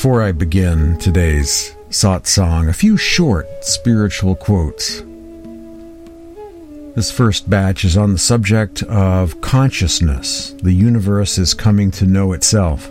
Before I begin today's satsang, a few short spiritual quotes. This first batch is on the subject of consciousness. The universe is coming to know itself.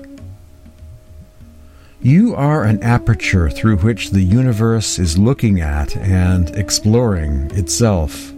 You are an aperture through which the universe is looking at and exploring itself.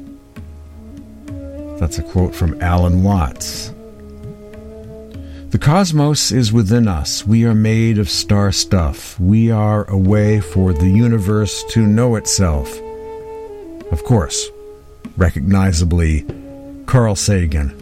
That's a quote from Alan Watts. The cosmos is within us. We are made of star stuff. We are a way for the universe to know itself. Of course, recognizably, Carl Sagan.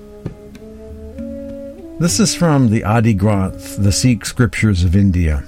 This is from the Adi Granth, the Sikh scriptures of India.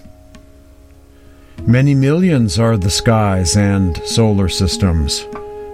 Many millions are the skies and solar systems.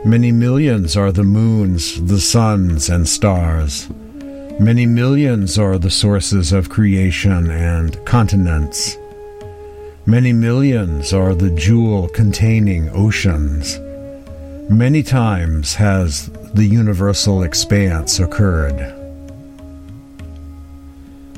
Many millions are the moons, the suns, and stars. Many millions are the sources of creation and continents. Many millions are the jewel containing oceans. Many times has the universal expanse occurred.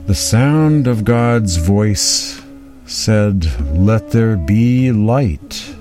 The sound of God's voice said, Let there be light.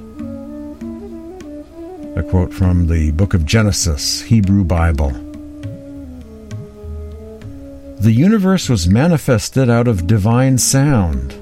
A quote from the book of Genesis, Hebrew Bible. The universe was manifested out of divine sound.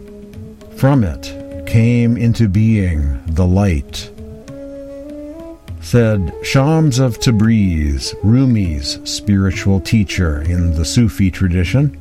From it came into being the light. Said Shams of Tabriz, Rumi's spiritual teacher in the Sufi tradition.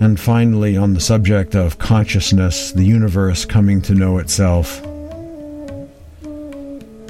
And finally, on the subject of consciousness, the universe coming to know itself,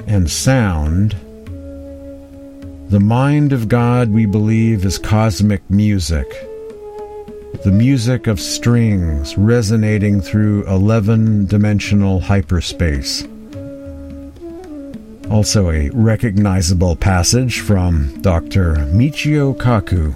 and sound, the mind of God, we believe, is cosmic music. The music of strings resonating through 11 dimensional hyperspace. Also, a recognizable passage from Dr. Michio Kaku.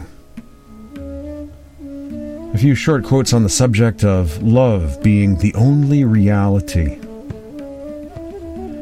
A few short quotes on the subject of love being the only reality.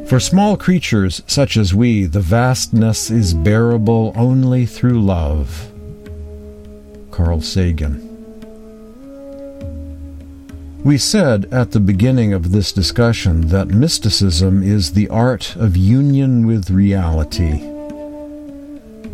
For small creatures such as we, the vastness is bearable only through love. Carl Sagan. We said at the beginning of this discussion that mysticism is the art of union with reality.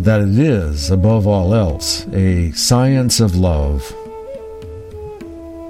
That it is, above all else, a science of love.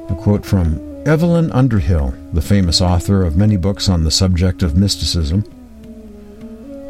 A quote from Evelyn Underhill, the famous author of many books on the subject of mysticism,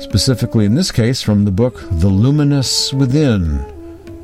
specifically in this case from the book The Luminous Within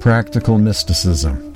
Practical Mysticism.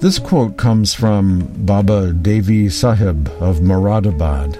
This quote comes from Baba Devi Sahib of Moradabad.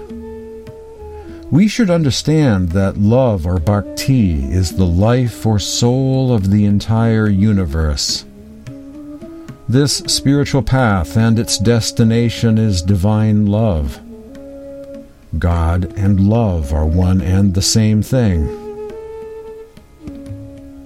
We should understand that love or bhakti is the life or soul of the entire universe. This spiritual path and its destination is divine love. God and love are one and the same thing.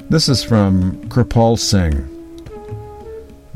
This is from Kripal Singh.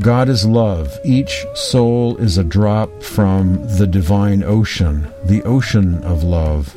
God is love. Each soul is a drop from the divine ocean, the ocean of love.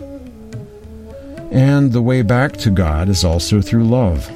And the way back to God is also through love.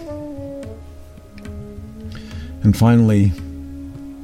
And finally,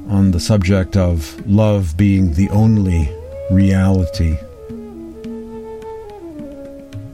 on the subject of love being the only reality.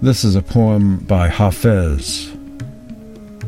This is a poem by Hafez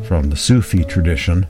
from the Sufi tradition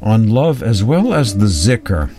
on love as well as the zikr,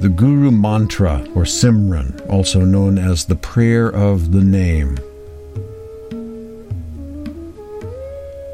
the Guru mantra or Simran, also known as the prayer of the name.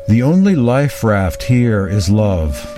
The only life raft here is love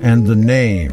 and the name.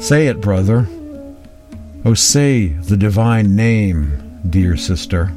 Say it, brother. Oh, say the divine name, dear sister,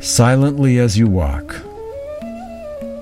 silently as you walk.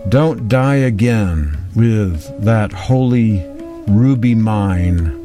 Don't die again with that holy ruby mine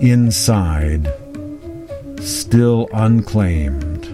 inside, still unclaimed,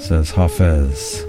says Hafez.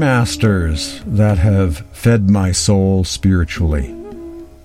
Masters that have fed my soul spiritually.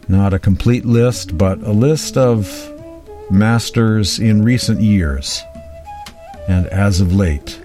Not a complete list, but a list of masters in recent years and as of late.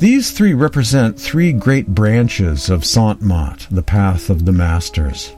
These three represent three great branches of Sant Mat, the path of the masters.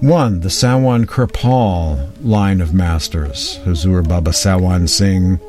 One, the Sawan Kripal line of masters, Hazur Baba Sawan Singh,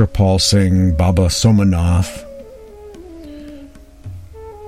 Kripal Singh, Baba Somanath.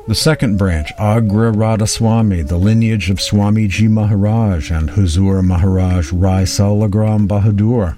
The second branch, Agra Radhaswami, the lineage of Swamiji Maharaj and Huzur Maharaj Rai Salagram Bahadur.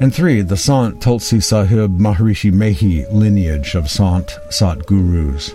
And three, the Sant Tulsi Sahib Maharishi Mehi lineage of Sant Sat Gurus.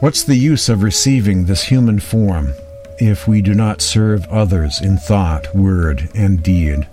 What's the use of receiving this human form if we do not serve others in thought, word, and deed?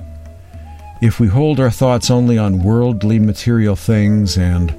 If we hold our thoughts only on worldly material things and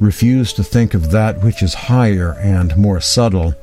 refuse to think of that which is higher and more subtle,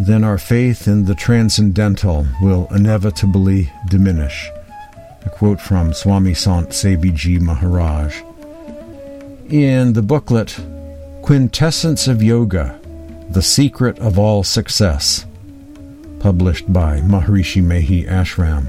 then our faith in the transcendental will inevitably diminish. A quote from Swami Sant Seviji Maharaj. In the booklet Quintessence of Yoga The Secret of All Success, published by Maharishi Mehi Ashram.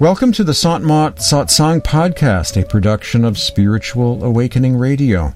Welcome to the Sant Mat Satsang podcast, a production of Spiritual Awakening Radio.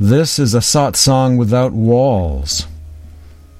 This is a satsang without walls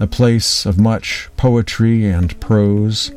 a place of much poetry and prose,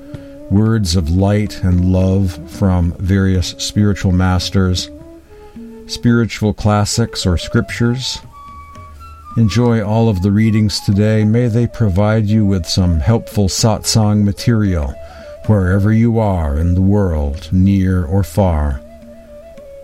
words of light and love from various spiritual masters, spiritual classics or scriptures. Enjoy all of the readings today. May they provide you with some helpful satsang material wherever you are in the world, near or far,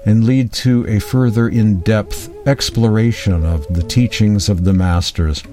and lead to a further in depth exploration of the teachings of the Masters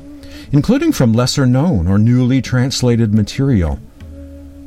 including from lesser known or newly translated material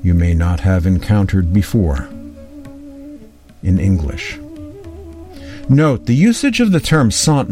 you may not have encountered before in English. Note the usage of the term Sant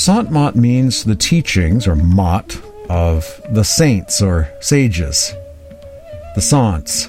Mat. Sant Mat means the teachings or mat of the saints or sages, the Sants.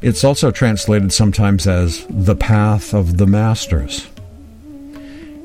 It's also translated sometimes as the path of the masters.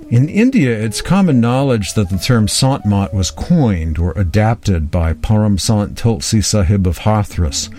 In India, it's common knowledge that the term Sant Mat was coined or adapted by Param Sant Tulsi Sahib of Hathras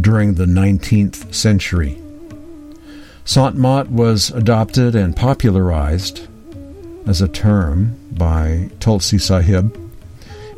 during the 19th century. Sant Mat was adopted and popularized as a term by Tulsi Sahib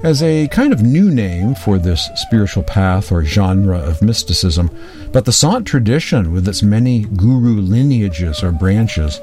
as a kind of new name for this spiritual path or genre of mysticism, but the Sant tradition, with its many guru lineages or branches,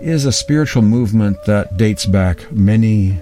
is a spiritual movement that dates back many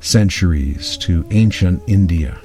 centuries to ancient India.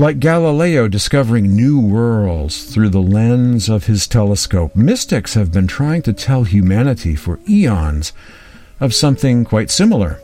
Like Galileo discovering new worlds through the lens of his telescope, mystics have been trying to tell humanity for eons of something quite similar.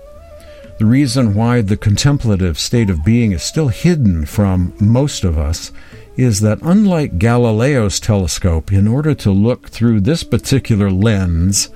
The reason why the contemplative state of being is still hidden from most of us is that unlike Galileo's telescope, in order to look through this particular lens,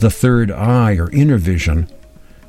the third eye or inner vision,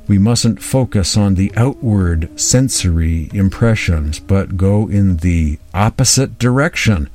we mustn't focus on the outward sensory impressions, but go in the opposite direction,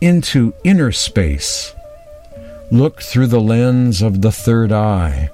into inner space. Look through the lens of the third eye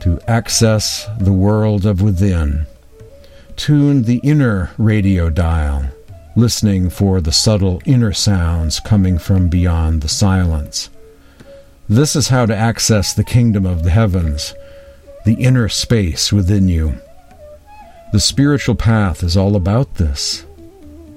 to access the world of within. Tune the inner radio dial listening for the subtle inner sounds coming from beyond the silence. This is how to access the kingdom of the heavens, the inner space within you. The spiritual path is all about this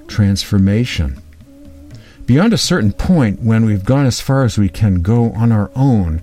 transformation. Beyond a certain point, when we've gone as far as we can go on our own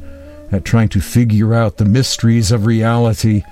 at trying to figure out the mysteries of reality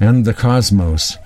and the cosmos,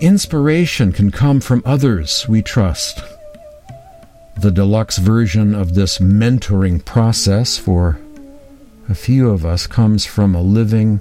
inspiration can come from others we trust the deluxe version of this mentoring process for a few of us comes from a living,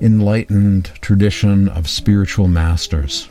enlightened tradition of spiritual masters.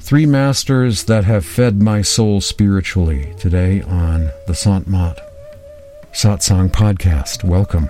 Three masters that have fed my soul spiritually today on the Sant Mat Satsang podcast. Welcome.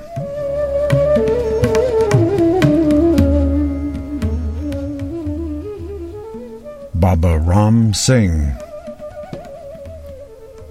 Baba Ram Singh.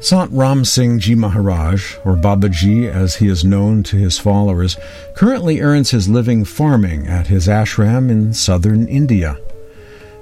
Sant Ram Singh Ji Maharaj, or Babaji as he is known to his followers, currently earns his living farming at his ashram in southern India.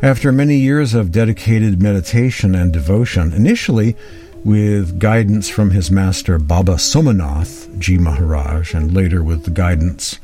After many years of dedicated meditation and devotion, initially with guidance from his master Baba Somanath Ji Maharaj, and later with the guidance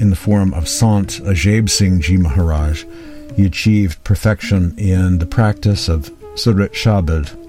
in the form of Sant Ajab Singh Ji Maharaj, he achieved perfection in the practice of Surat Shabad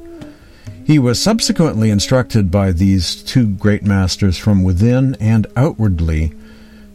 he was subsequently instructed by these two great masters from within and outwardly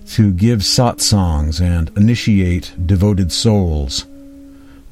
to give satsangs and initiate devoted souls,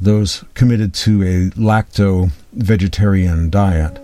those committed to a lacto vegetarian diet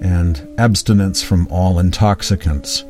and abstinence from all intoxicants,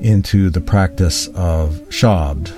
into the practice of Shabd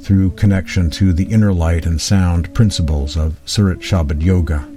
through connection to the inner light and sound principles of Surat Shabad Yoga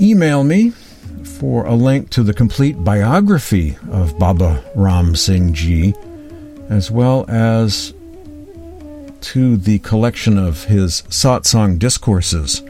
email me for a link to the complete biography of Baba Ram Singh Ji, as well as to the collection of his satsang discourses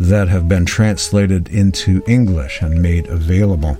that have been translated into English and made available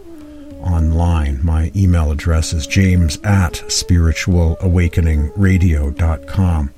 online. My email address is james at spiritualawakeningradio.com.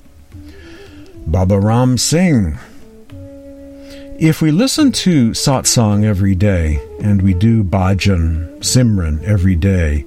Baba Ram Singh if we listen to satsang every day and we do bhajan, simran every day,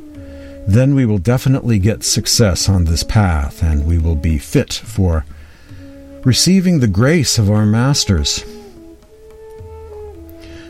then we will definitely get success on this path and we will be fit for receiving the grace of our masters.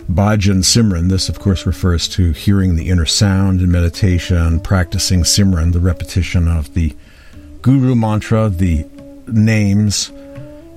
Bhajan Simran, this of course refers to hearing the inner sound in meditation, practicing Simran, the repetition of the Guru mantra, the names,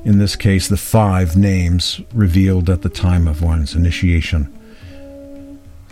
in this case, the five names revealed at the time of one's initiation.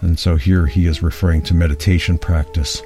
And so here he is referring to meditation practice,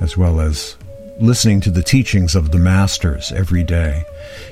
as well as listening to the teachings of the masters every day.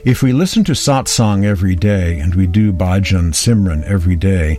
If we listen to satsang every day and we do bhajan simran every day,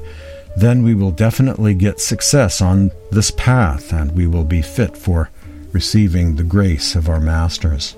then we will definitely get success on this path and we will be fit for receiving the grace of our masters.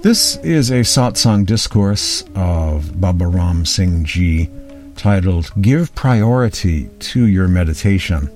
This is a satsang discourse of Baba Ram Singh Ji titled Give Priority to Your Meditation.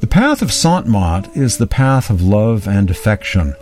The path of Sant Mat is the path of love and affection.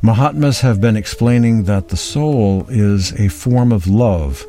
Mahatmas have been explaining that the soul is a form of love,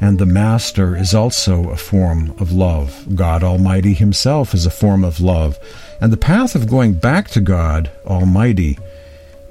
and the Master is also a form of love. God Almighty Himself is a form of love, and the path of going back to God Almighty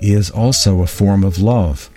is also a form of love.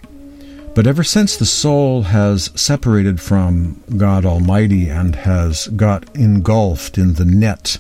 But ever since the soul has separated from God Almighty and has got engulfed in the net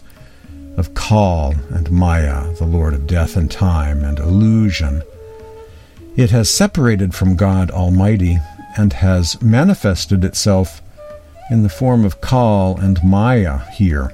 of Kal and Maya, the Lord of death and time and illusion, it has separated from God Almighty and has manifested itself in the form of Kal and Maya here.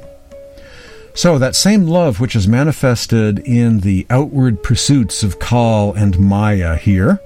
So, that same love which is manifested in the outward pursuits of Kal and Maya here,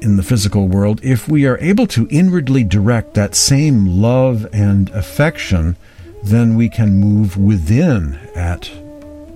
in the physical world, if we are able to inwardly direct that same love and affection, then we can move within at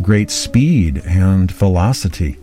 great speed and velocity.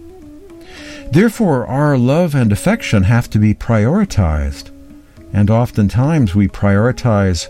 Therefore, our love and affection have to be prioritized. And oftentimes we prioritize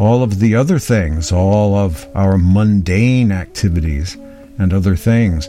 all of the other things, all of our mundane activities and other things.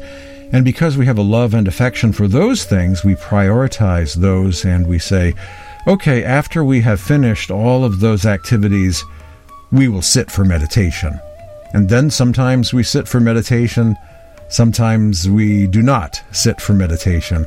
And because we have a love and affection for those things, we prioritize those and we say, okay, after we have finished all of those activities, we will sit for meditation. And then sometimes we sit for meditation, sometimes we do not sit for meditation.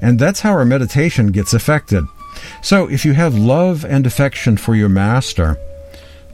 And that's how our meditation gets affected. So if you have love and affection for your master,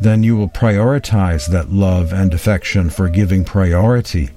then you will prioritize that love and affection for giving priority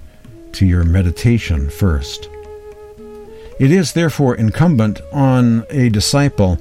to your meditation first. It is therefore incumbent on a disciple,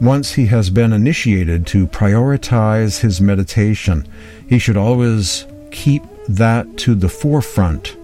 once he has been initiated, to prioritize his meditation. He should always keep that to the forefront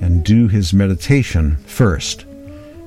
and do his meditation first,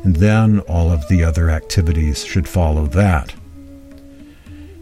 and then all of the other activities should follow that.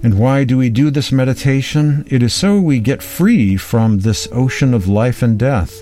And why do we do this meditation? It is so we get free from this ocean of life and death,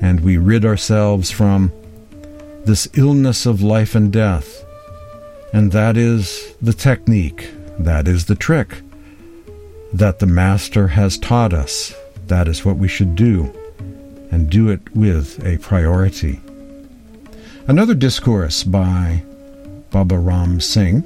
and we rid ourselves from this illness of life and death. And that is the technique, that is the trick that the Master has taught us. That is what we should do, and do it with a priority. Another discourse by Baba Ram Singh,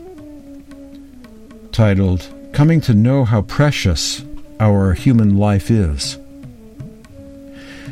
titled Coming to Know How Precious Our Human Life Is.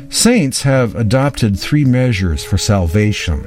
Saints have adopted three measures for salvation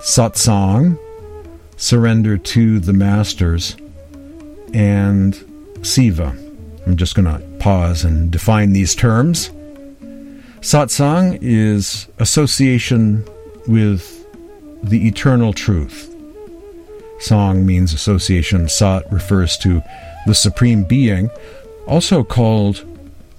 satsang, surrender to the masters, and siva. I'm just going to pause and define these terms. Satsang is association with the eternal truth. Sang means association. Sat refers to the Supreme Being, also called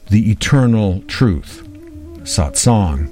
the eternal truth. Satsang.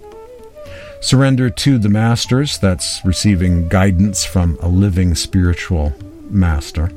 Surrender to the masters, that's receiving guidance from a living spiritual master.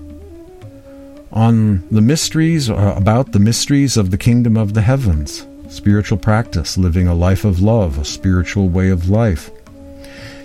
On the mysteries, uh, about the mysteries of the kingdom of the heavens, spiritual practice, living a life of love, a spiritual way of life.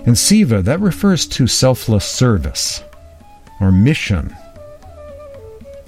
And Siva, that refers to selfless service or mission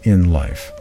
in life.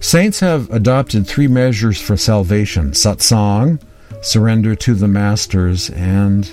Saints have adopted three measures for salvation satsang, surrender to the masters, and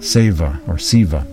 seva or siva.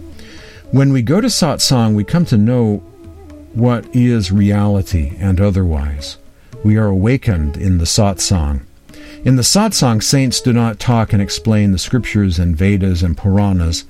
When we go to satsang, we come to know what is reality and otherwise. We are awakened in the satsang. In the satsang, saints do not talk and explain the scriptures and Vedas and Puranas.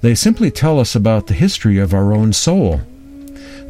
They simply tell us about the history of our own soul.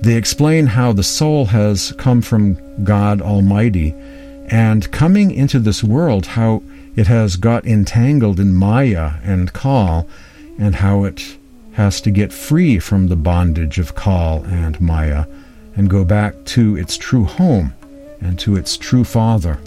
They explain how the soul has come from God Almighty and coming into this world, how it has got entangled in Maya and Kal, and how it has to get free from the bondage of Kal and Maya and go back to its true home and to its true Father.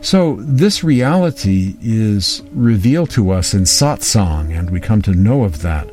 So, this reality is revealed to us in satsang, and we come to know of that.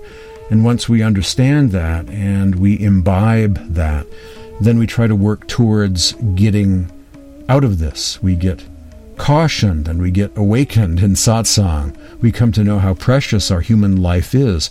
And once we understand that and we imbibe that, then we try to work towards getting out of this. We get cautioned and we get awakened in satsang. We come to know how precious our human life is.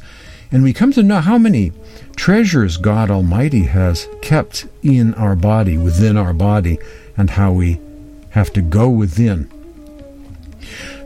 And we come to know how many treasures God Almighty has kept in our body, within our body, and how we have to go within.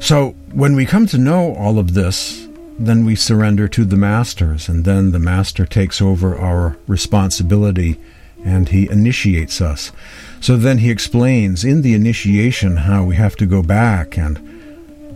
So, when we come to know all of this, then we surrender to the masters, and then the master takes over our responsibility and he initiates us. So then he explains in the initiation how we have to go back and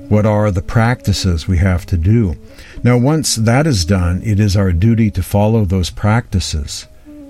what are the practices we have to do. Now, once that is done, it is our duty to follow those practices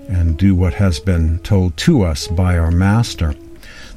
and do what has been told to us by our Master.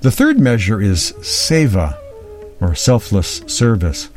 The third measure is seva, or selfless service.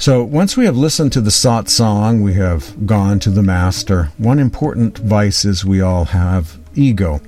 So once we have listened to the satsang, we have gone to the Master. One important vice is we all have ego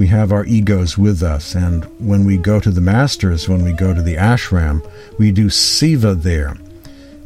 we have our egos with us. And when we go to the masters, when we go to the ashram, we do siva there.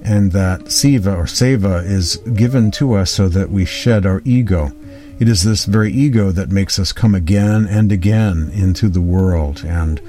And that siva or seva is given to us so that we shed our ego. It is this very ego that makes us come again and again into the world and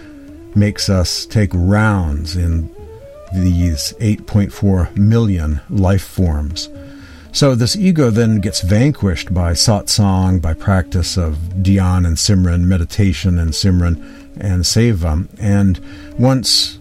makes us take rounds in these 8.4 million life forms. So this ego then gets vanquished by satsang, by practice of dhyan and simran, meditation and simran and seva. And once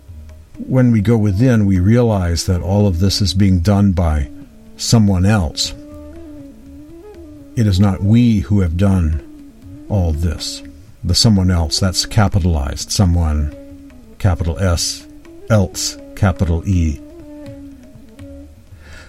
when we go within, we realize that all of this is being done by someone else. It is not we who have done all this. The someone else, that's capitalized. Someone, capital S, else, capital E.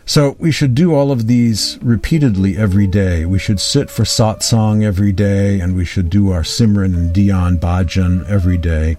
So we should do all of these repeatedly every day. We should sit for satsang every day, and we should do our simran and dhyan bhajan every day,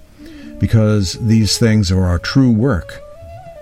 because these things are our true work,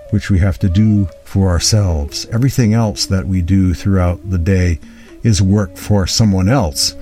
which we have to do for ourselves. Everything else that we do throughout the day is work for someone else.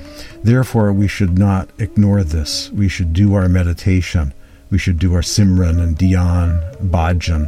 Therefore, we should not ignore this. We should do our meditation. We should do our simran and dhyan bhajan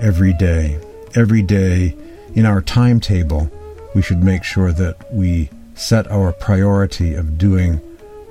every day. Every day in our timetable, we should make sure that we set our priority of doing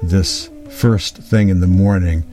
this first thing in the morning,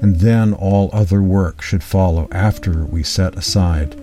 and then all other work should follow after we set aside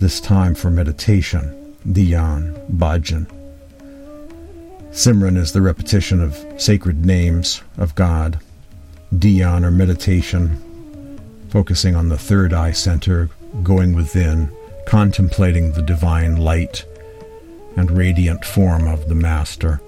this time for meditation, dhyan, bhajan. Simran is the repetition of sacred names of God. Dhyan or meditation focusing on the third eye center, going within, contemplating the divine light and radiant form of the Master.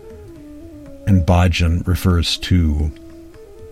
And bhajan refers to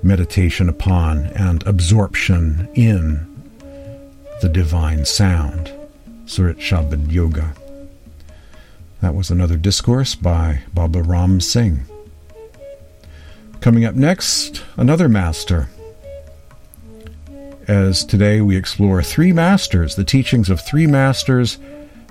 meditation upon and absorption in the divine sound, Surat Shabad Yoga. That was another discourse by Baba Ram Singh. Coming up next, another master. As today we explore three masters, the teachings of three masters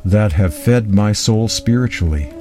that have fed my soul spiritually.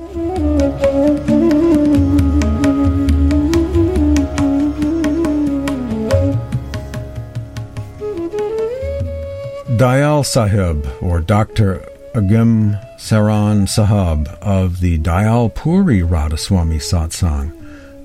Dayal Sahib, or Dr. Agam Saran Sahib of the Dayal Puri Radhaswami Satsang,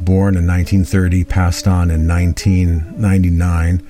born in 1930, passed on in 1999.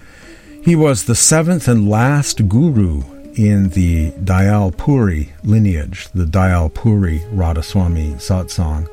He was the seventh and last guru in the Dayal Puri lineage, the Dayal Puri Radhaswami Satsang.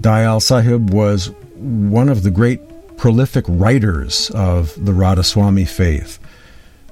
Dayal Sahib was one of the great prolific writers of the Radhaswami faith,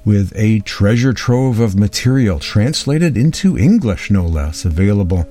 with a treasure trove of material translated into English, no less, available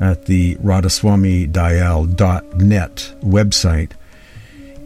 at the radhaswamidayal.net website.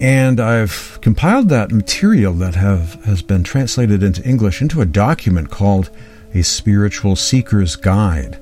And I've compiled that material that have, has been translated into English into a document called A Spiritual Seeker's Guide.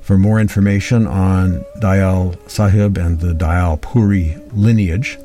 For more information on Dayal Sahib and the Dayal Puri lineage,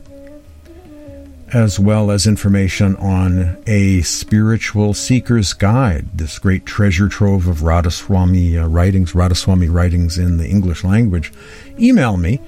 as well as information on a spiritual seeker's guide, this great treasure trove of Radhaswami uh, writings, Radhaswami writings in the English language, email me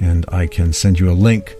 and I can send you a link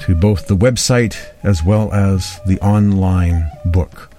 to both the website as well as the online book.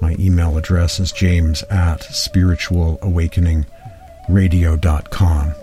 My email address is james at spiritualawakeningradio.com.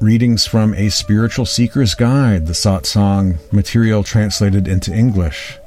Readings from A Spiritual Seeker's Guide, the satsang material translated into English.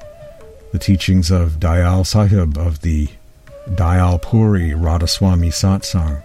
The teachings of Dayal Sahib of the Dayal Puri Radhaswami Satsang.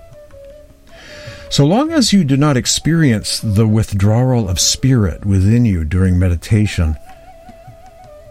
So long as you do not experience the withdrawal of spirit within you during meditation,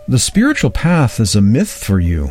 the spiritual path is a myth for you.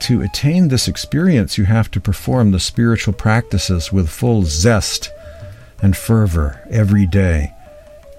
To attain this experience, you have to perform the spiritual practices with full zest and fervor every day,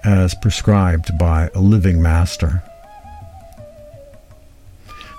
as prescribed by a living master.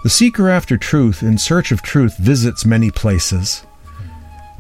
The seeker after truth, in search of truth, visits many places.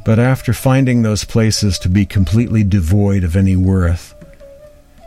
But after finding those places to be completely devoid of any worth,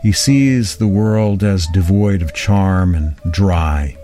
he sees the world as devoid of charm and dry.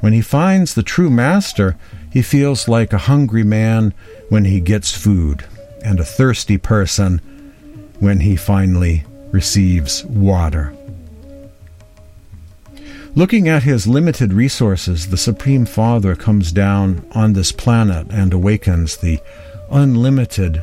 When he finds the true master, he feels like a hungry man when he gets food, and a thirsty person when he finally receives water. Looking at his limited resources, the Supreme Father comes down on this planet and awakens the unlimited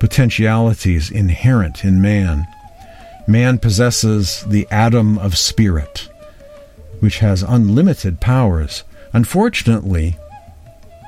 potentialities inherent in man. Man possesses the atom of spirit, which has unlimited powers. Unfortunately,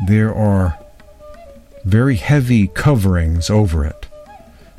there are very heavy coverings over it.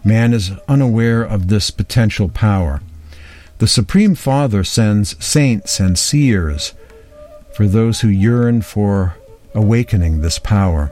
Man is unaware of this potential power. The Supreme Father sends saints and seers for those who yearn for awakening this power.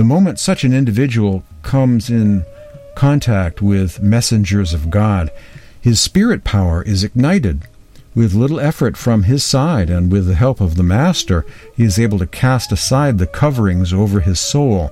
The moment such an individual comes in contact with messengers of God, his spirit power is ignited. With little effort from his side and with the help of the Master, he is able to cast aside the coverings over his soul.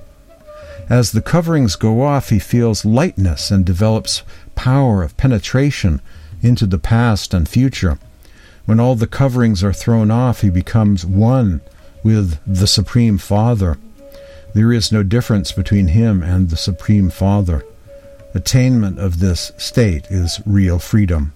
As the coverings go off, he feels lightness and develops power of penetration into the past and future. When all the coverings are thrown off, he becomes one with the Supreme Father. There is no difference between him and the Supreme Father. Attainment of this state is real freedom,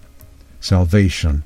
salvation,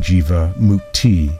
Jiva Mukti.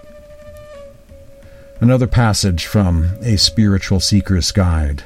Another passage from A Spiritual Seeker's Guide.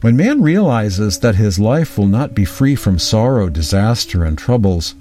When man realizes that his life will not be free from sorrow, disaster, and troubles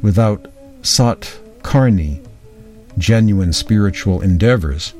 without sat karni, genuine spiritual endeavors,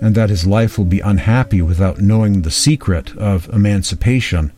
and that his life will be unhappy without knowing the secret of emancipation,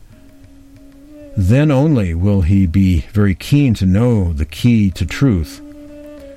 then only will he be very keen to know the key to truth.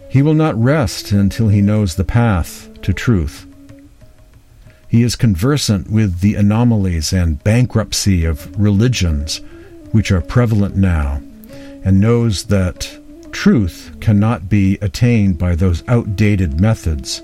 He will not rest until he knows the path to truth. He is conversant with the anomalies and bankruptcy of religions which are prevalent now, and knows that truth cannot be attained by those outdated methods.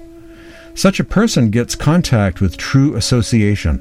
Such a person gets contact with true association,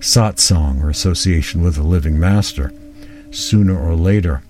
satsang or association with a living master, sooner or later.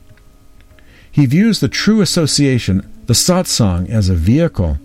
He views the true association, the satsang, as a vehicle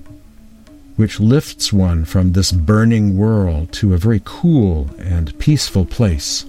which lifts one from this burning world to a very cool and peaceful place.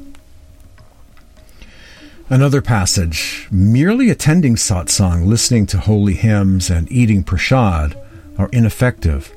Another passage merely attending satsang, listening to holy hymns, and eating prasad are ineffective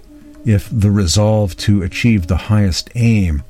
if the resolve to achieve the highest aim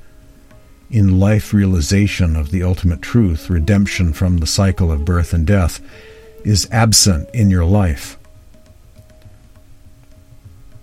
in life realization of the ultimate truth, redemption from the cycle of birth and death, is absent in your life.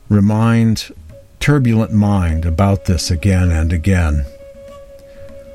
Remind turbulent mind about this again and again.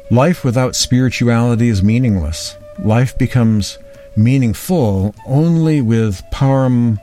Life without spirituality is meaningless. Life becomes meaningful only with param,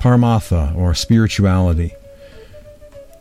paramartha or spirituality.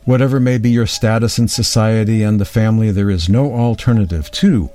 Whatever may be your status in society and the family, there is no alternative to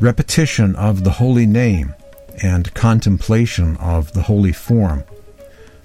repetition of the holy name and contemplation of the holy form.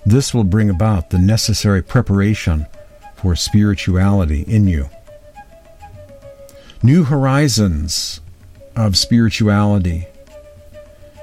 This will bring about the necessary preparation for spirituality in you. New horizons of spirituality.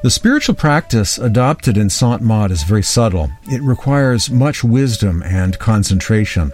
The spiritual practice adopted in Sant Mat is very subtle. It requires much wisdom and concentration.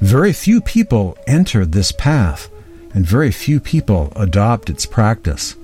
Very few people enter this path, and very few people adopt its practice.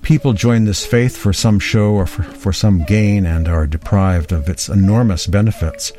People join this faith for some show or for, for some gain and are deprived of its enormous benefits.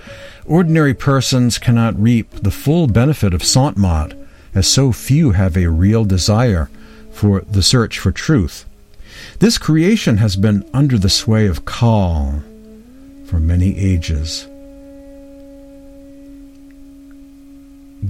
Ordinary persons cannot reap the full benefit of Sant Mat, as so few have a real desire for the search for truth. This creation has been under the sway of Kal for many ages.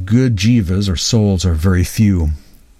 Good jivas or souls are very few.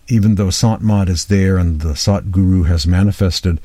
Even though Sant Mat is there and the Sat Guru has manifested,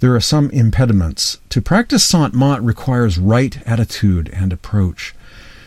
there are some impediments. To practice Sant Mat requires right attitude and approach.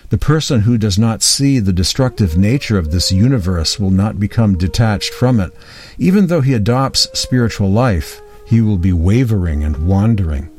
The person who does not see the destructive nature of this universe will not become detached from it. Even though he adopts spiritual life, he will be wavering and wandering.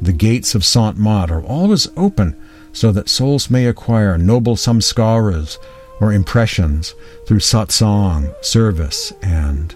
The gates of Sant Mat are always open so that souls may acquire noble samskaras, or impressions through satsang, service, and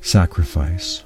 sacrifice.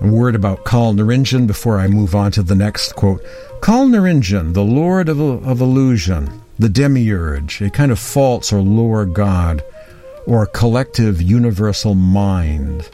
A word about Kal Niranjan before I move on to the next quote. Kal Niranjan, the Lord of, of illusion, the demiurge, a kind of false or lower god, or collective universal mind,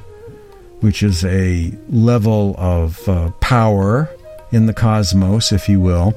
which is a level of uh, power in the cosmos, if you will,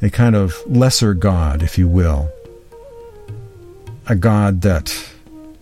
a kind of lesser God, if you will. A God that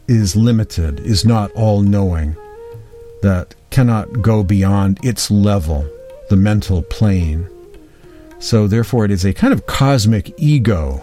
is limited, is not all knowing, that cannot go beyond its level, the mental plane. So, therefore, it is a kind of cosmic ego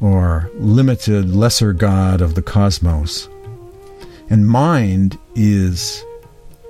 or limited lesser God of the cosmos. And mind is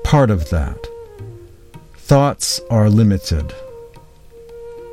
part of that. Thoughts are limited.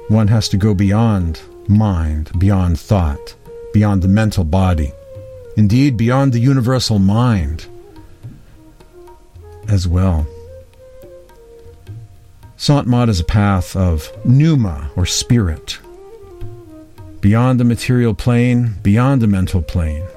One has to go beyond mind, beyond thought, beyond the mental body, indeed, beyond the universal mind as well. Sant Mat is a path of pneuma or spirit, beyond the material plane, beyond the mental plane.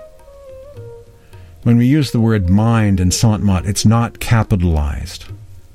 When we use the word mind in Sant Mat, it's not capitalized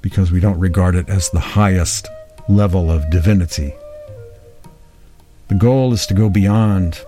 because we don't regard it as the highest level of divinity. The goal is to go beyond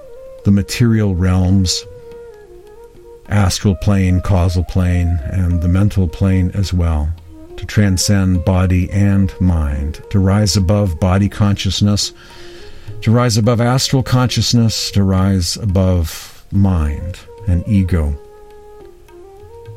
the material realms, astral plane, causal plane, and the mental plane as well, to transcend body and mind, to rise above body consciousness, to rise above astral consciousness, to rise above mind and ego,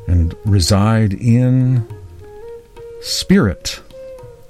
and reside in spirit,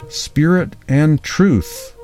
spirit and truth,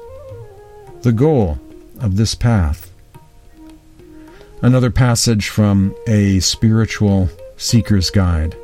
the goal of this path. Another passage from a spiritual seeker's guide.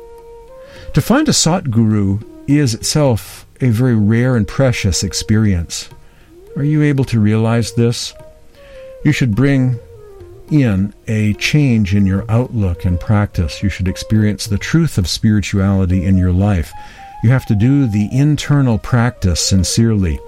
To find a Satguru is itself a very rare and precious experience. Are you able to realize this? You should bring in a change in your outlook and practice. You should experience the truth of spirituality in your life. You have to do the internal practice sincerely.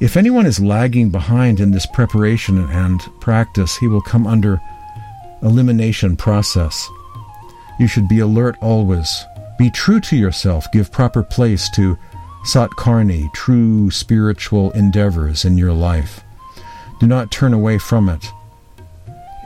If anyone is lagging behind in this preparation and practice, he will come under elimination process. You should be alert always. Be true to yourself. Give proper place to satkarni, true spiritual endeavors in your life. Do not turn away from it.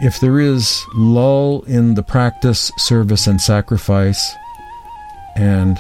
If there is lull in the practice, service, and sacrifice, and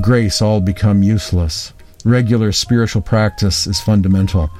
grace all become useless, regular spiritual practice is fundamental.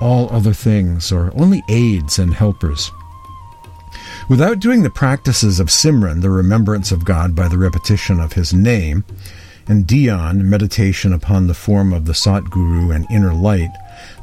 All other things are only aids and helpers. Without doing the practices of Simran, the remembrance of God by the repetition of His name, and Dhyan, meditation upon the form of the Satguru and inner light,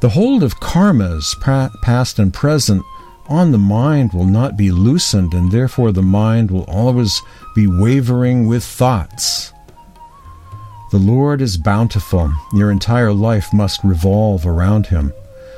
the hold of karmas, past and present, on the mind will not be loosened, and therefore the mind will always be wavering with thoughts. The Lord is bountiful. Your entire life must revolve around Him.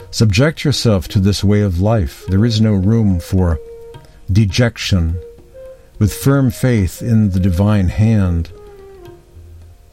Subject yourself to this way of life. There is no room for dejection. With firm faith in the divine hand,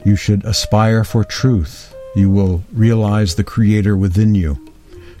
you should aspire for truth. You will realize the Creator within you.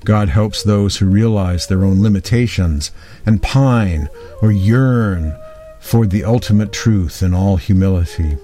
God helps those who realize their own limitations and pine or yearn for the ultimate truth in all humility.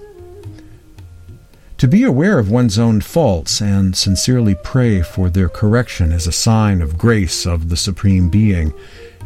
To be aware of one's own faults and sincerely pray for their correction is a sign of grace of the Supreme Being,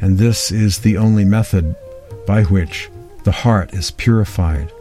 and this is the only method by which the heart is purified.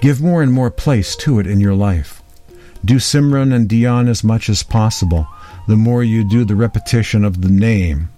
Give more and more place to it in your life. Do Simran and Dhyan as much as possible. The more you do the repetition of the name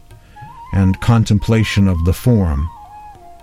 and contemplation of the form,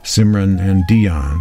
Simran and Dhyan,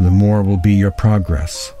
the more will be your progress.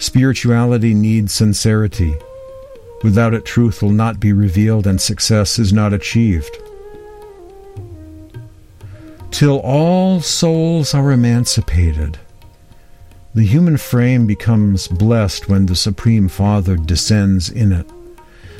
Spirituality needs sincerity. Without it, truth will not be revealed and success is not achieved. Till all souls are emancipated, the human frame becomes blessed when the Supreme Father descends in it.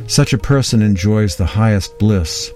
Such a person enjoys the highest bliss.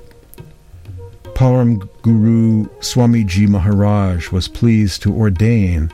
Param Guru Swamiji Maharaj was pleased to ordain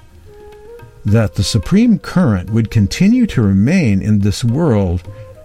that the supreme current would continue to remain in this world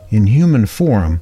in human form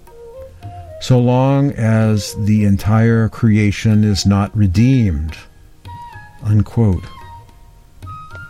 so long as the entire creation is not redeemed. Unquote.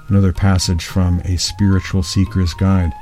Another passage from A Spiritual Seeker's Guide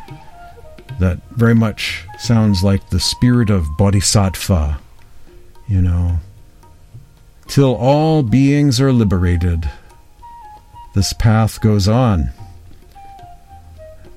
that very much sounds like the spirit of Bodhisattva, you know. Till all beings are liberated, this path goes on.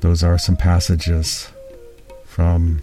Those are some passages from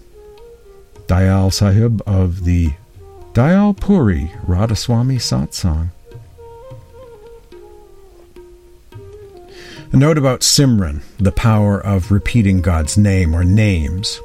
Dayal Sahib of the Dayal Puri Radhaswami Satsang. A note about Simran, the power of repeating God's name or names.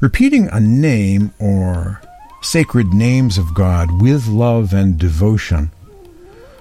Repeating a name or sacred names of God with love and devotion,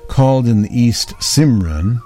called in the East Simran,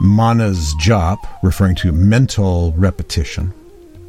Manas Jap, referring to mental repetition,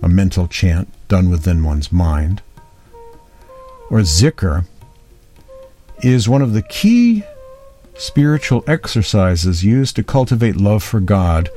a mental chant done within one's mind, or zikr, is one of the key spiritual exercises used to cultivate love for God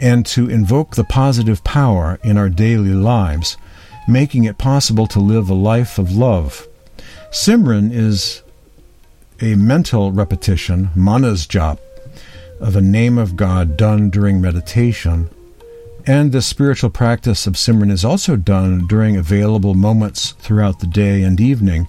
and to invoke the positive power in our daily lives, making it possible to live a life of love. Simran is a mental repetition, manas jap, of a name of God done during meditation. And the spiritual practice of Simran is also done during available moments throughout the day and evening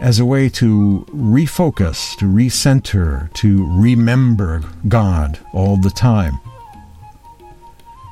as a way to refocus, to recenter, to remember God all the time.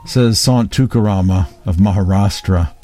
Says Sant Tukarama of Maharashtra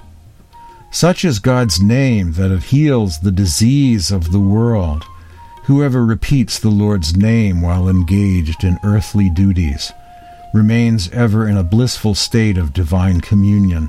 Such is God's name that it heals the disease of the world Whoever repeats the Lord's name while engaged in earthly duties remains ever in a blissful state of divine communion.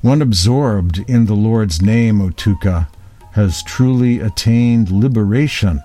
One absorbed in the Lord's name, O Otuka, has truly attained liberation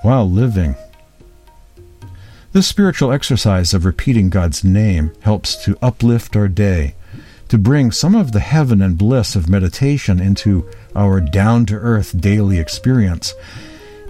while living. This spiritual exercise of repeating God's name helps to uplift our day, to bring some of the heaven and bliss of meditation into our down to earth daily experience,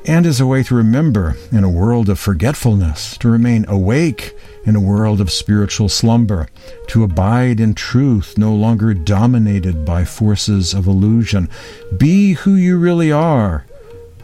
and as a way to remember in a world of forgetfulness, to remain awake in a world of spiritual slumber, to abide in truth no longer dominated by forces of illusion. Be who you really are,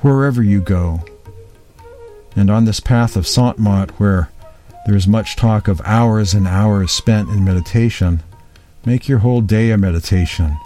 wherever you go. And on this path of Sant Mat, where there is much talk of hours and hours spent in meditation, make your whole day a meditation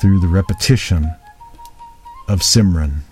through the repetition of Simran.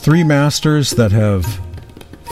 Three masters that have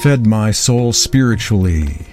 fed my soul spiritually.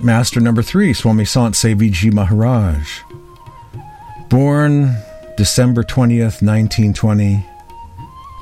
Master number three, Swami Sant Seviji Maharaj. Born December 20th, 1920.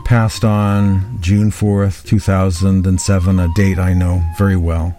Passed on June 4th, 2007, a date I know very well.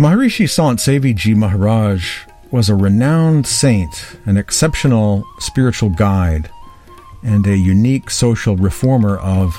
Maharishi Sant Seviji Maharaj was a renowned saint, an exceptional spiritual guide, and a unique social reformer of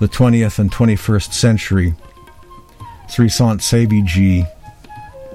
the 20th and 21st century Sri Sant Seviji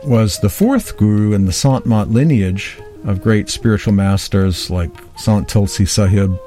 was the fourth guru in the Sant Mat lineage of great spiritual masters like Sant Tulsi Sahib,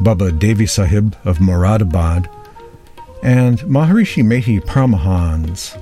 Baba Devi Sahib of Moradabad, and Maharishi Mehi Paramahans.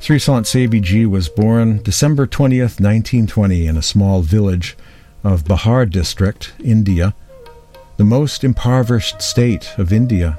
Sri Sant Seviji was born December 20th, 1920, in a small village of Bihar district, India, the most impoverished state of India.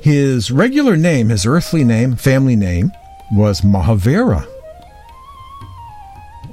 His regular name, his earthly name, family name, was Mahavira.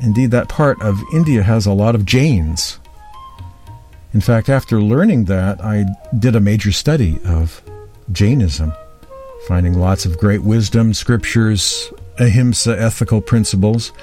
Indeed, that part of India has a lot of Jains. In fact, after learning that, I did a major study of Jainism, finding lots of great wisdom, scriptures, ahimsa ethical principles,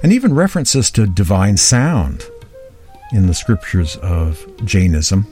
and even references to divine sound in the scriptures of Jainism.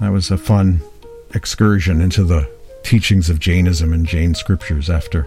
That was a fun excursion into the teachings of Jainism and Jain scriptures after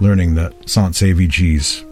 learning that Sant Seviji's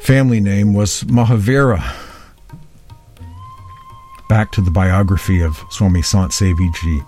family name was Mahavira. Back to the biography of Swami Sant Seviji.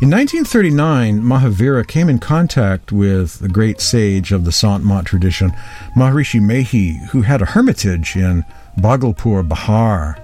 In 1939, Mahavira came in contact with the great sage of the Sant Mat tradition, Maharishi Mehi, who had a hermitage in Bhagalpur, Bihar.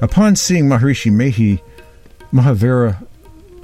Upon seeing Maharishi Mehi, Mahavira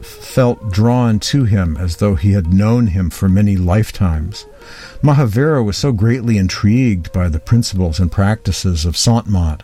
felt drawn to him as though he had known him for many lifetimes. Mahavira was so greatly intrigued by the principles and practices of Sant Mat.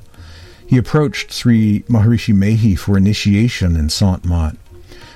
He approached Sri Maharishi Mehi for initiation in Sant Mat.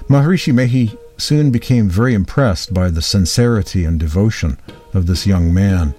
Maharishi Mehi soon became very impressed by the sincerity and devotion of this young man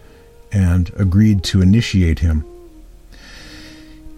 and agreed to initiate him.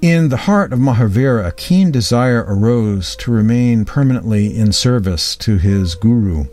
In the heart of Mahavira, a keen desire arose to remain permanently in service to his guru.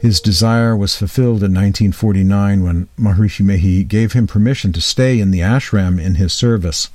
His desire was fulfilled in 1949 when Maharishi Mehi gave him permission to stay in the ashram in his service.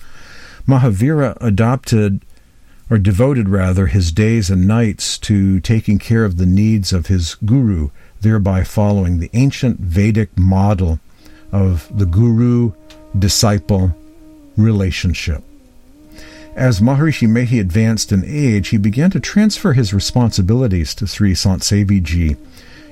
Mahavira adopted, or devoted rather, his days and nights to taking care of the needs of his guru, thereby following the ancient Vedic model of the guru disciple relationship. As Maharishi Mehi advanced in age, he began to transfer his responsibilities to Sri Sant Seviji.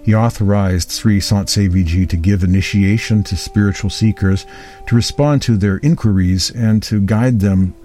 He authorized Sri Sant Seviji to give initiation to spiritual seekers, to respond to their inquiries, and to guide them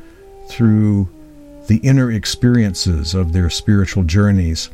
through the inner experiences of their spiritual journeys.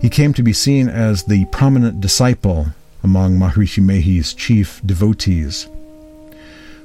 He came to be seen as the prominent disciple among Maharishi Mehi's chief devotees.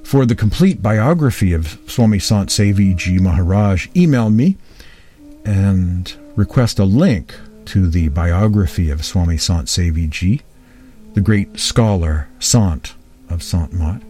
For the complete biography of Swami Sant Seviji Maharaj, email me and request a link to the biography of Swami Sant Seviji, the great scholar Sant of Sant Mat.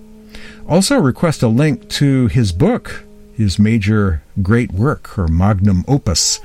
Also request a link to his book, his major great work, or magnum opus,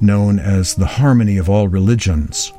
known as The Harmony of All Religions,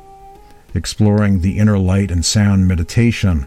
exploring the inner light and sound meditation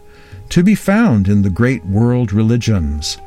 to be found in the great world religions,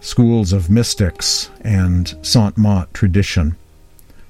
schools of mystics, and Sant Mat tradition,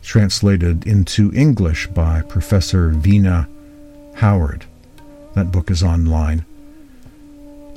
translated into English by Professor Veena Howard. That book is online.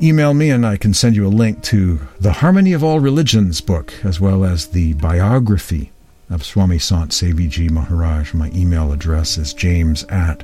email me and I can send you a link to the Harmony of All Religions book, as well as the biography of Swami Sant Seviji Maharaj. My email address is james at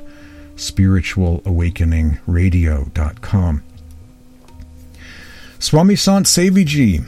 spiritualawakeningradio.com. Swami Sant Seviji.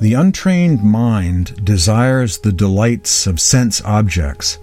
The untrained mind desires the delights of sense objects,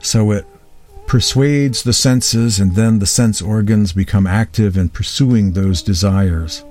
so it persuades the senses, and then the sense organs become active in pursuing those desires.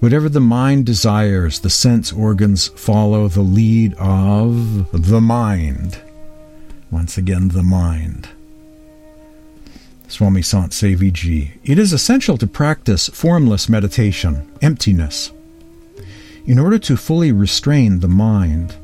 Whatever the mind desires, the sense organs follow the lead of the mind. Once again, the mind. Swami Sant. It is essential to practice formless meditation, emptiness, in order to fully restrain the mind.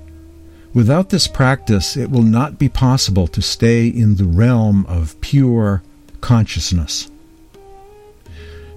Without this practice, it will not be possible to stay in the realm of pure consciousness.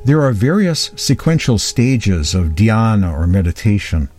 There are various sequential stages of dhyana or meditation.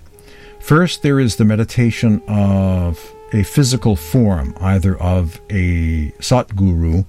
First, there is the meditation of a physical form, either of a Satguru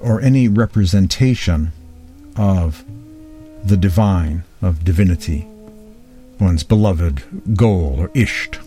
or any representation of the divine, of divinity, one's beloved goal or isht.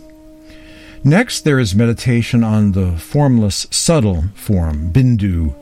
Next, there is meditation on the formless subtle form, bindu,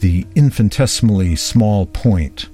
the infinitesimally small point.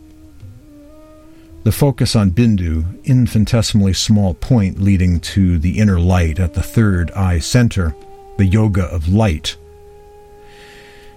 The focus on bindu, infinitesimally small point leading to the inner light at the third eye center, the yoga of light,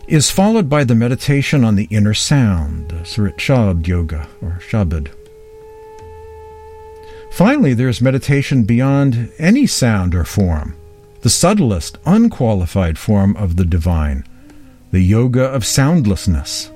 is followed by the meditation on the inner sound, Surat Shabd Yoga or Shabad. Finally, there is meditation beyond any sound or form, the subtlest, unqualified form of the divine, the yoga of soundlessness,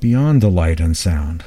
beyond the light and sound.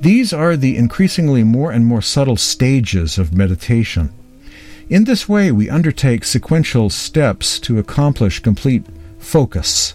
These are the increasingly more and more subtle stages of meditation. In this way, we undertake sequential steps to accomplish complete focus,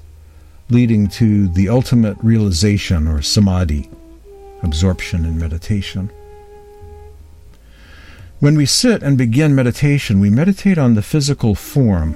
leading to the ultimate realization or samadhi absorption and meditation. When we sit and begin meditation, we meditate on the physical form,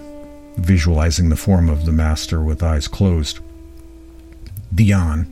visualizing the form of the Master with eyes closed. Dhyan.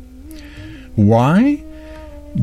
Why?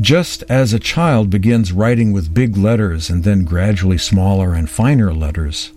Just as a child begins writing with big letters and then gradually smaller and finer letters,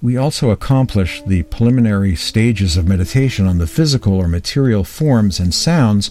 we also accomplish the preliminary stages of meditation on the physical or material forms and sounds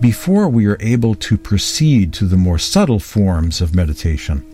before we are able to proceed to the more subtle forms of meditation.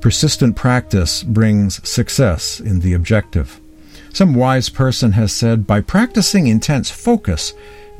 Persistent practice brings success in the objective. Some wise person has said, by practicing intense focus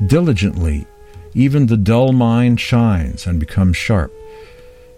diligently, even the dull mind shines and becomes sharp,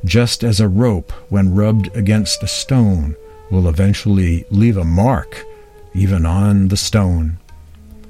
just as a rope, when rubbed against a stone, will eventually leave a mark even on the stone.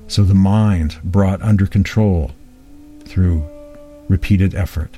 So the mind, brought under control, through repeated effort.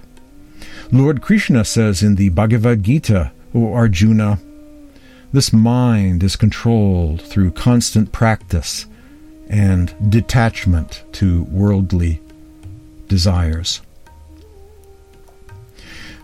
Lord Krishna says in the Bhagavad Gita, O Arjuna, this mind is controlled through constant practice and detachment to worldly desires.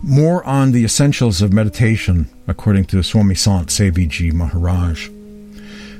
More on the essentials of meditation, according to Swami Sant Seviji Maharaj.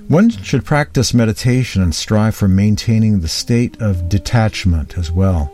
One should practice meditation and strive for maintaining the state of detachment as well.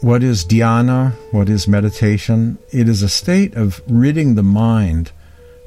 What is dhyana? What is meditation? It is a state of ridding the mind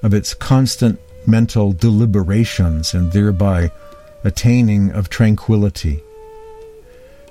of its constant mental deliberations and thereby attaining of tranquility.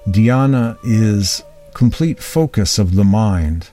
Dhyana is complete focus of the mind,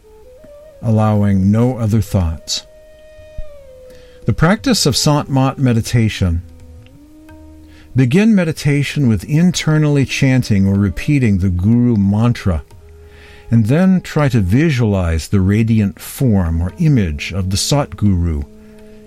allowing no other thoughts. The practice of Sant Mat meditation. Begin meditation with internally chanting or repeating the Guru mantra and then try to visualize the radiant form or image of the Satguru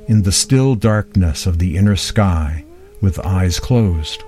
in the still darkness of the inner sky with eyes closed.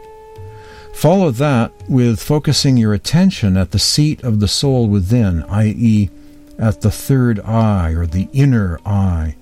Follow that with focusing your attention at the seat of the soul within, i.e., at the third eye or the inner eye,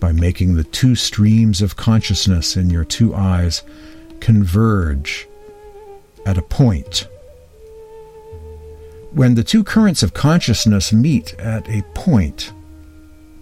by making the two streams of consciousness in your two eyes converge at a point when the two currents of consciousness meet at a point,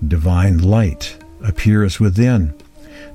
divine light appears within.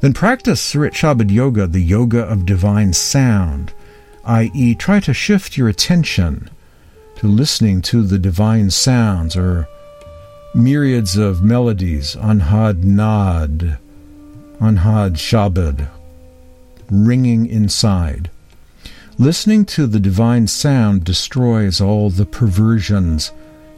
Then practice Surat Shabad Yoga, the yoga of divine sound, i.e., try to shift your attention to listening to the divine sounds or myriads of melodies, anhad nad, anhad shabad, ringing inside. Listening to the divine sound destroys all the perversions,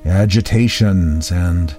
agitations, and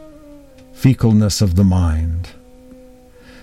fecalness of the mind.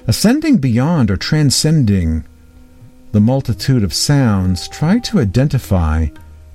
Ascending beyond or transcending the multitude of sounds, try to identify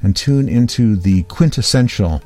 and tune into the quintessential,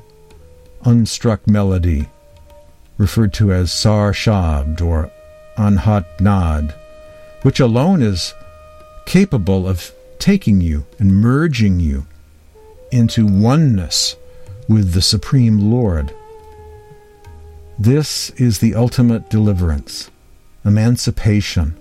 unstruck melody, referred to as Sar Shabd or Anhat Nad, which alone is capable of taking you and merging you into oneness with the Supreme Lord. This is the ultimate deliverance, emancipation,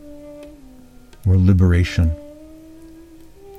or liberation.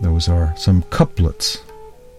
Those are some couplets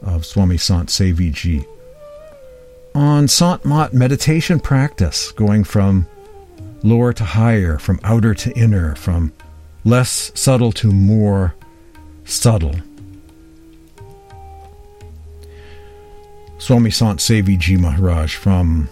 of Swami Sant Seviji. On Sant Mat meditation practice, going from lower to higher, from outer to inner, from less subtle to more subtle. Swami Sant Seviji Maharaj from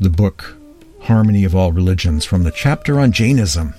the book Harmony of All Religions, from the chapter on Jainism.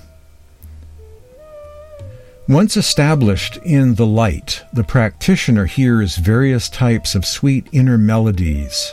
Once established in the light, the practitioner hears various types of sweet inner melodies,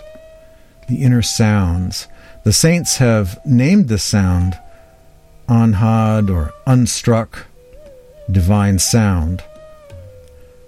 the inner sounds. The saints have named this sound anhad or unstruck divine sound.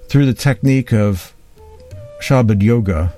Through the technique of Shabad Yoga,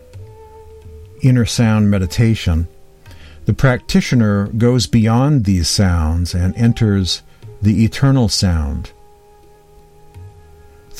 inner sound meditation, the practitioner goes beyond these sounds and enters the eternal sound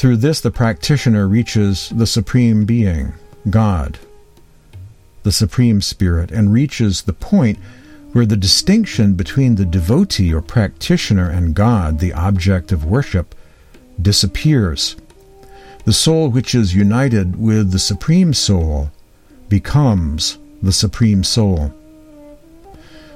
through this, the practitioner reaches the Supreme Being, God, the Supreme Spirit, and reaches the point where the distinction between the devotee or practitioner and God, the object of worship, disappears. The soul which is united with the Supreme Soul becomes the Supreme Soul.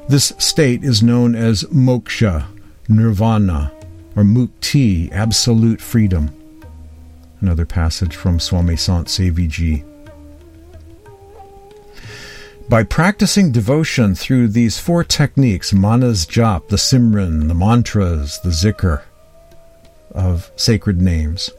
This state is known as moksha, nirvana, or mukti, absolute freedom. Another passage from Swami Sant Seviji. By practicing devotion through these four techniques manas jap, the simran, the mantras, the zikr of sacred names,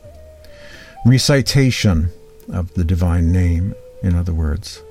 recitation of the divine name, in other words,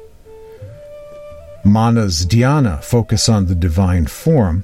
manas dhyana, focus on the divine form,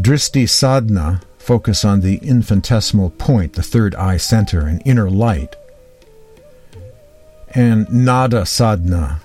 drishti sadhana, focus on the infinitesimal point, the third eye center, and inner light. And Nada Sadhana,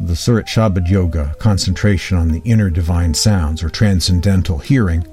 the Surat Shabad Yoga, concentration on the inner divine sounds or transcendental hearing.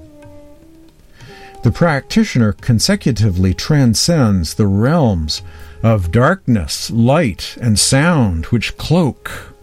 The practitioner consecutively transcends the realms of darkness, light, and sound which cloak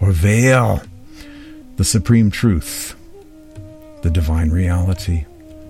or veil the supreme truth, the divine reality.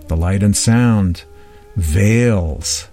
The light and sound veils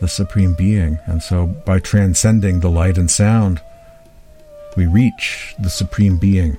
the Supreme Being. And so, by transcending the light and sound, we reach the Supreme Being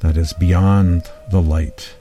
that is beyond the light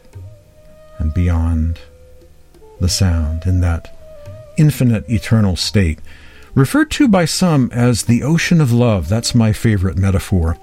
and beyond the sound in that infinite eternal state. Referred to by some as the ocean of love. That's my favorite metaphor.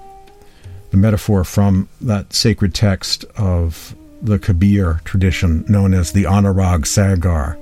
The metaphor from that sacred text of the Kabir tradition known as the Anurag Sagar,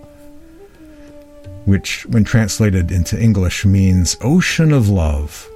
which, when translated into English, means ocean of love.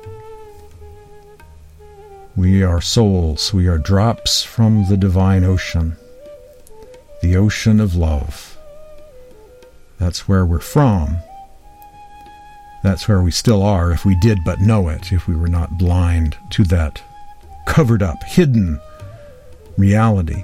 We are souls, we are drops from the divine ocean, the ocean of love. That's where we're from. That's where we still are if we did but know it, if we were not blind to that covered up, hidden reality.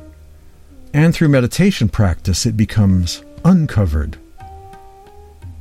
And through meditation practice, it becomes uncovered.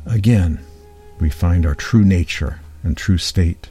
Again, we find our true nature and true state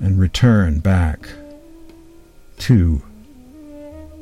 and return back to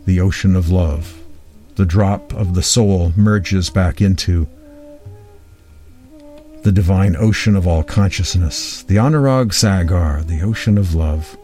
the ocean of love. The drop of the soul merges back into the divine ocean of all consciousness, the Anurag Sagar, the ocean of love.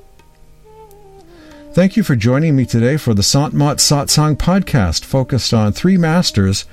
Thank you for joining me today for the Sant Satsang podcast focused on three masters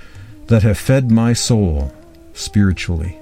that have fed my soul spiritually.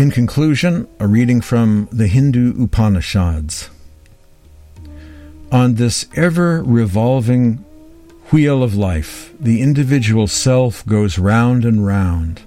In conclusion, a reading from the Hindu Upanishads. On this ever revolving wheel of life, the individual self goes round and round,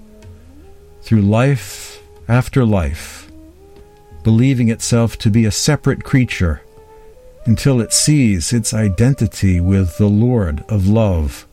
through life after life, believing itself to be a separate creature until it sees its identity with the Lord of love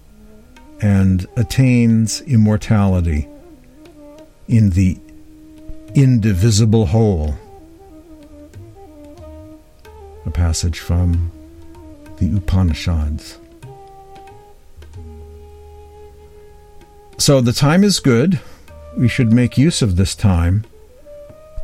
and attains immortality in the indivisible whole. A passage from the Upanishads. So the time is good. We should make use of this time,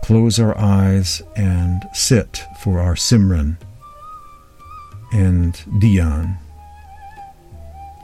close our eyes, and sit for our Simran and Dhyan.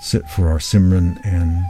Sit for our Simran and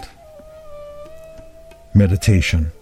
meditation.